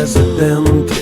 президент,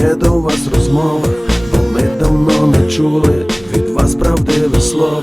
є до вас розмова, бо ми давно не чули від вас правдиве слово.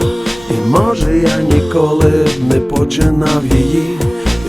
І може я ніколи не починав її.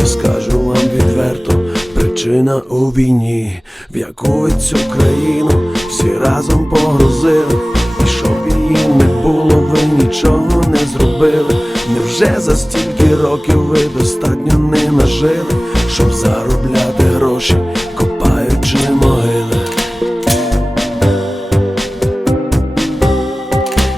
Я скажу вам відверто, причина у війні, в яку цю країну всі разом погрузили, і щоб її не було, ви нічого не зробили. Невже за стільки років ви достатньо не нажили, щоб заробляти гроші?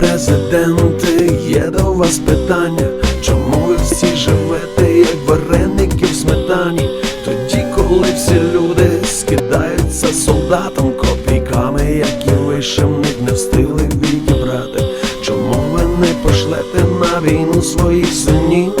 Президенти, є до вас питання, чому ви всі живете, як вареники в сметані? Тоді, коли всі люди скидаються солдатам копійками, які ви ще не встигли відібрати. Чому ви не пошлете на війну своїх синів?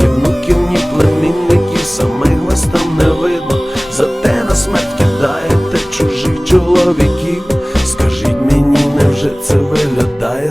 Ні внуків, ні племінників, самих вас там не видно. Зате на смерть кидаєте чужих чоловіків. Скажіть мені, невже це виглядає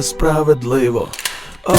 справедливо? Ой,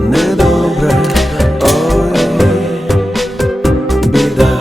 недобре, ой, біда,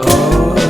ой,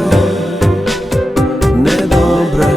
недобре,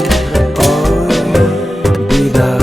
ой, біда.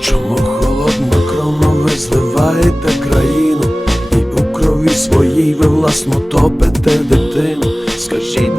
Чому холоднокровно ви зливаєте країну І у крові своїй ви власно топите дитину Скажіть,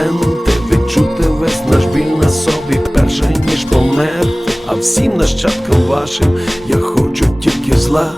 президенти Відчути весь наш біль на собі перше ніж померти А всім нащадкам вашим я хочу тільки зла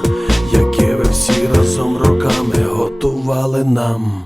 Яке ви всі разом роками готували нам.